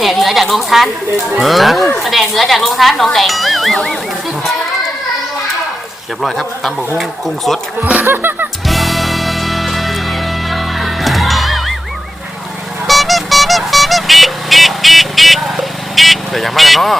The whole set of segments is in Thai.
แดกเหลือจากโรงทานนะกระแดกเหลือจากโรงทานน้องแดงเรียบร้อยครับตำบักหุ่งกุ้งสดแต่อย่างมากเนาะ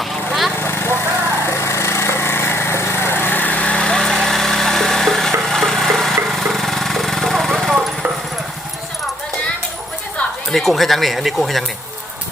อันนี้กุ้งแค่ยังนี่อันนี้กุ้งแค่ยังนี่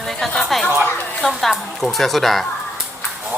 เลยเขาจะใส่ส้มตกุ้งแช่โซดาอ๋อ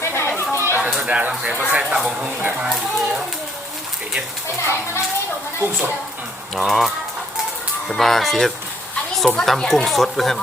แต่ธรรมดาต้องใส่ก็ใส่ตำบักหุ่งกับเฮ็ดกุ้งสดอ๋อเป็นว่าสีเฮ็ดสมตำกุ้งสดไปท่าน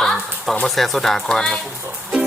ต้องต้องเอามาแช่โซดาก่อนครับ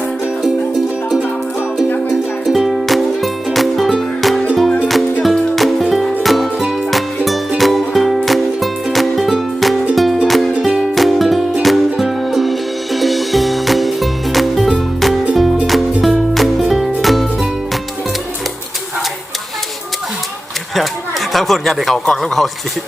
ทั้งคนยันเด็กเขากล้องแล้วเขาจีำ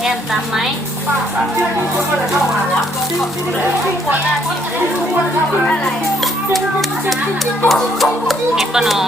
แก้มตำไหมเห็ดปะเนอ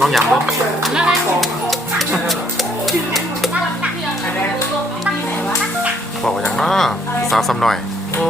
น้องหยำเนาะบอกว่าอย่างน้อสาวซ้ำหน่อย โอ้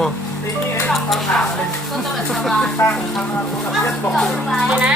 ตั้งทำมาตัวกับเพื่อนบอกเลยไปนะ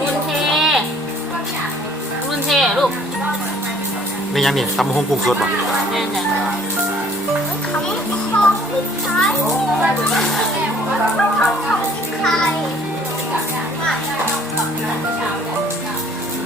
รุนเทรุนเทลูกเป็ยังเนี่ยตำหงกุ้งสดบ่แน่นจ้ะ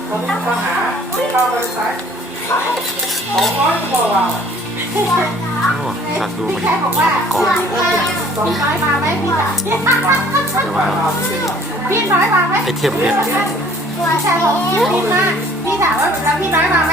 ผมก็หาเข้าไปใส่ของน้อยก็บอกว่า โอ้ตัดดูมันกรอบพี่น้อยมาไหมไอเทมเนี่ยตัวชายของพี่พี่มาพี่ถามว่าแล้วพี่น้อยมาไหม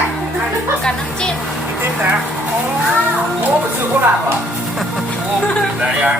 กับน้ำจิ้มจิ้มนะโอ้ไปซื้อโคราชเหรอโอ้ได้ยัง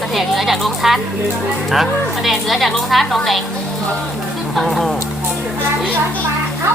กระแดกเหลือจากโรงทานนะกระแดกเหลือจากโรงทานน้องแดงโอ้โหพี่น้อยมาเอ้า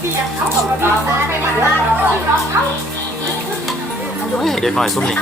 พี่อยากเขาบอกว่าพี่ไปมาบ้านเอ้า เด็กหน่อยซุ่มนี่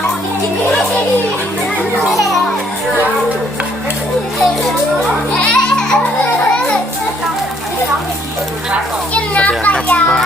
กินปลาแดกน้ำปคลารับยาว่า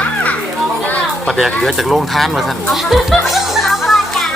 ปลาแดกเหลือจากโรงทานมาท่านน้ำปลายา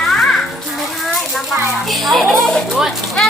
ไม่ได้น้ำ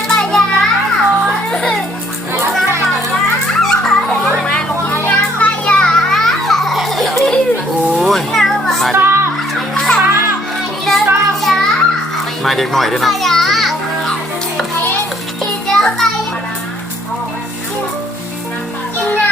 ปลายา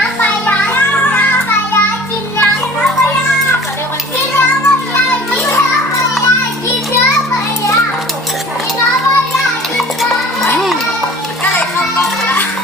ำปลายากินน้ำปลายา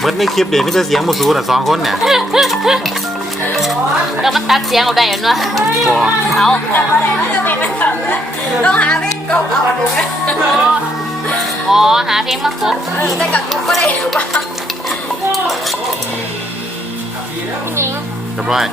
เมื่อในคลิปเด็กไม่ใช่เสียงมูสูน่ะสองคนเนี่ยแล้วมันตัดเสียงเอาได้เหรอวะพอเอา ต้องหาเพล งเก่าๆดูไหมอ๋อหาเพลงมากบแต่กับกูก็ได้หรือเปล่านิงเรียบร้อย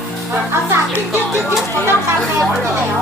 เอาสากยึดยึดยึดยึดไม่ต้องการแมวไปแล้ว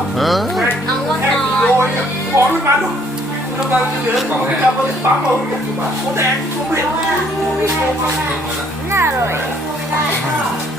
เอาง่วงนอนบอกขึ้นมาดูกำลังจะเหลือของกลับมาปั๊มเอาโคแดงโคเผ็ดน่าเลย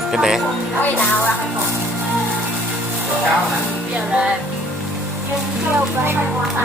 เป็นไงไม่หนาวอะเปรี้ยวเลย เที่ยไปไป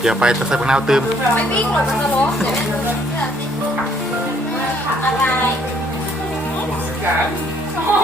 เดี๋ยวไปตะไซบังนาวตืมไปวิ่งหลบมันจะล้มเดี๋ยวแม่ดูเสื้อติดมืออะไรโอ้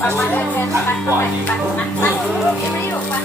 ปัดมาเดินเดินปัดมาปัดมาปัดมายังไม่ได้หลบปัด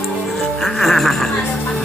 วัน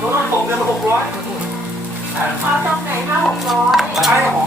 โดนผมเดือนหกร้อย กร้อยใช่หรอ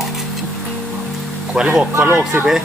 ขวดละหกขวดละหกสิบเอง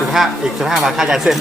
สิบห้าอีกสิบห้าบาทค่ายายเส้น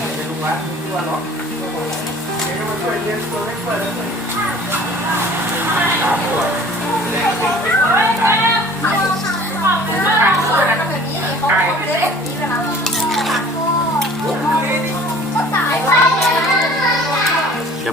ไก่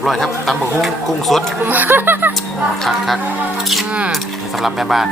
บร้อยครับตำบักหุ่งกุ้งสดอ๋อคักคักอืมนี่สำหรับแม่บ้าน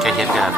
แกเห็นกัน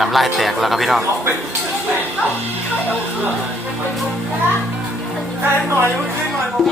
น้ำลายแตกแล้วครับพี่น้องใครหน่อยมันขึ้นหน่อยผม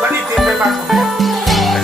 แล้วนี่เตรียมไปบ้านผม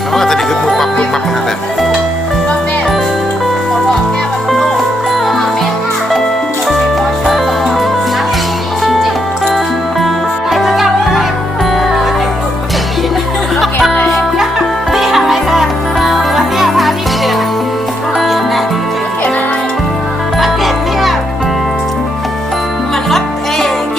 แล้วก็จะดีคือมุกปับมุกปับนั่นแหละรอบ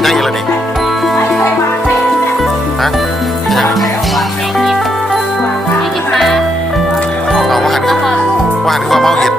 คุณป้าอยู่นั่งอยู่แล้วนี่ไม่เคยมาเป็นเนี่ยฮะยังแม่กินแม่กินมาเอาว่าหันแล้วก็ว่าหันคือว่าเมาเห็ด